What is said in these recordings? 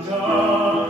상자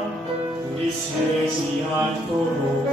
우리 새지 않도록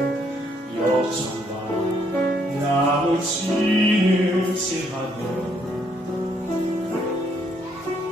역청과 나무 지는지하도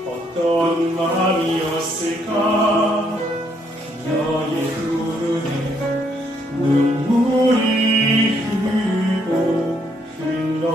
어떤 마음이었을까? 그녀의 두 눈에 눈물이 흐르고 흘러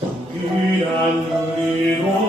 동그란 눈으로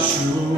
맞추고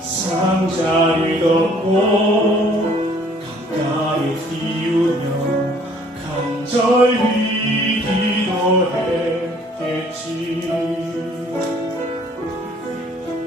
상자를 덮고 강가에 띄우며 간절히 기도했겠지.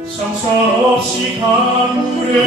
상처 없이 강물에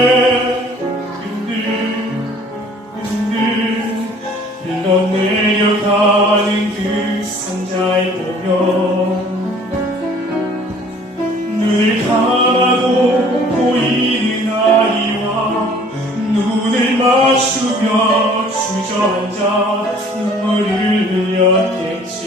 흔들 흔들 흘러내 맞추며 주저앉아 눈물을 흘렸겠지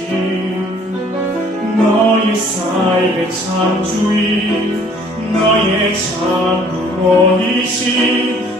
너의 삶의 창조인 너의 참부모이신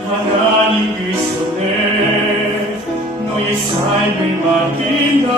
하나님 그 손에 너의 삶을 맡긴다.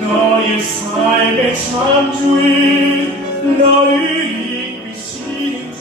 너의 삶의 창조인 너를 이끄시는 주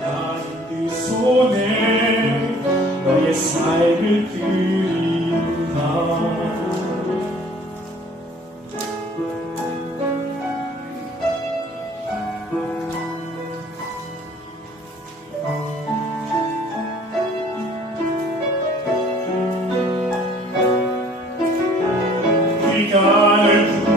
하나님 그 손에 너의 삶을